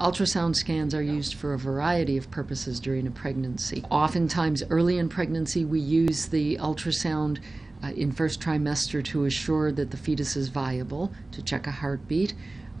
Ultrasound scans are used for a variety of purposes during a pregnancy. Oftentimes, early in pregnancy, we use the ultrasound uh, in first trimester to assure that the fetus is viable, to check a heartbeat.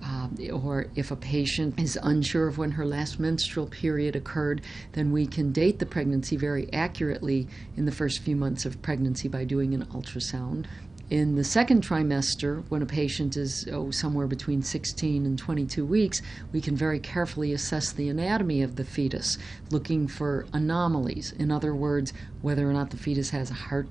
Um, or if a patient is unsure of when her last menstrual period occurred, then we can date the pregnancy very accurately in the first few months of pregnancy by doing an ultrasound. In the second trimester, when a patient is oh, somewhere between 16 and 22 weeks, we can very carefully assess the anatomy of the fetus, looking for anomalies. In other words, whether or not the fetus has a heart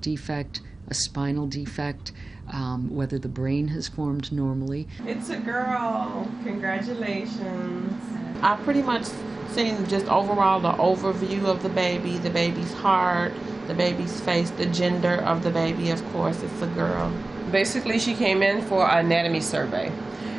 defect, a spinal defect, um, whether the brain has formed normally. It's a girl. Congratulations. I pretty much seen just overall the overview of the baby, the baby's heart, the baby's face, the gender of the baby, of course, it's a girl. Basically, she came in for an anatomy survey.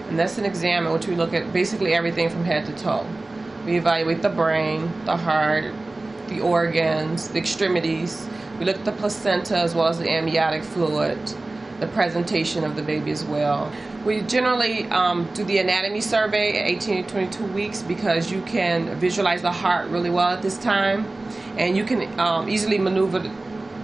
And that's an exam in which we look at basically everything from head to toe. We evaluate the brain, the heart, the organs, the extremities. We look at the placenta as well as the amniotic fluid, the presentation of the baby as well. We generally um, do the anatomy survey at 18 to 22 weeks because you can visualize the heart really well at this time and you can um, easily maneuver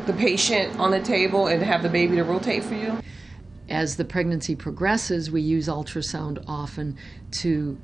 the patient on the table and have the baby to rotate for you. As the pregnancy progresses, we use ultrasound often to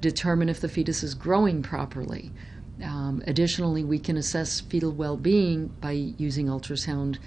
determine if the fetus is growing properly. Um, additionally, we can assess fetal well being by using ultrasound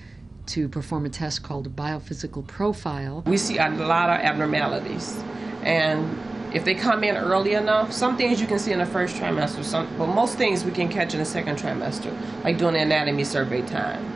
to perform a test called a biophysical profile. We see a lot of abnormalities, and if they come in early enough, some things you can see in the first trimester, some, but most things we can catch in the second trimester, like doing the anatomy survey time.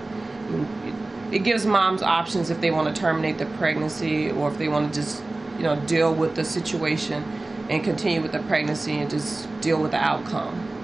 It gives moms options if they want to terminate the pregnancy or if they want to just, you know, deal with the situation and continue with the pregnancy and just deal with the outcome.